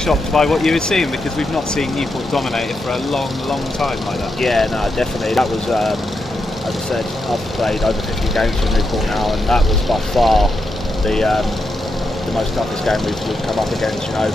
shocked by what you were seeing because we've not seen Newport dominated for a long, long time like that. Yeah, no, definitely. That was, um, as I said, I've played over 50 games for Newport now, and that was by far the um, the most toughest game we've, we've come up against. You know,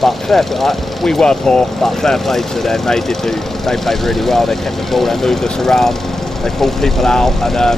but fair, play, we were poor, but fair play to them. They did do. They played really well. They kept the ball. They moved us around. They pulled people out, and um,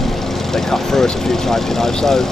they cut through us a few times. You know, so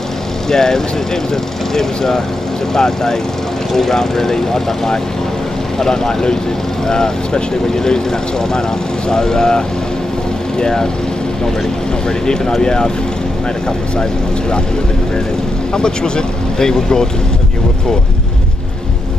yeah, it was a, it was a it was a it was a bad day all round. Really, I don't like I don't like losing, uh, especially when you're losing that sort of manner. So uh, yeah, not really, not really. Even though yeah, I've made a couple of saves, I'm not too happy with it really. How much was it they were good and you were poor?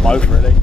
Both really,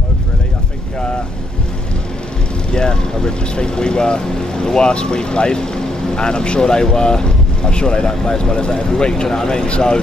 both really. I think uh, yeah, I really just think we were the worst we played, and I'm sure they were. I'm sure they don't play as well as that every week. Do you know what I mean? So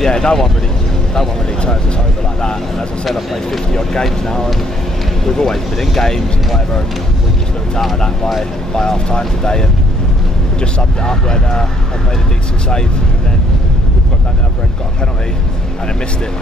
yeah, no one really, no one really turns us over like that. And as I said, I've played 50 odd games now, and we've always been in games and whatever. And we just looked out of that by by half time today, and we just summed it up when uh, I made a decent save, and then we've got down the other end, got a penalty, and then missed it.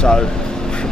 So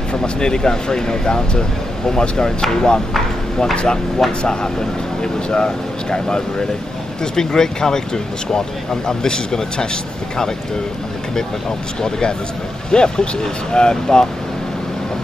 from us nearly going 3 0 down to almost going 2 1, once that once that happened, it was uh, it was game over really. There's been great character in the squad, and, and this is going to test the character and the commitment of the squad again, isn't it? Yeah, of course it is. Um, but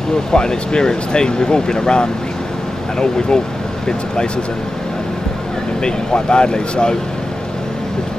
we're quite an experienced team. We've all been around, and all we've all been to places and, and, been beaten quite badly. So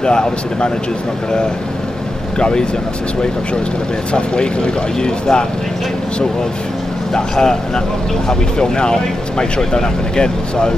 uh, obviously the manager's not going to go easy on us this week. I'm sure it's going to be a tough week, and we've got to use that sort of that hurt and that, how we feel now to make sure it don't happen again. So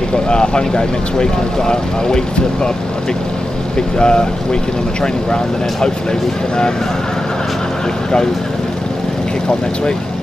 we've got a home game next week, and we've got a, a week to put a, a big, big uh, weekend on the training ground, and then hopefully we can um, we can go kick on next week.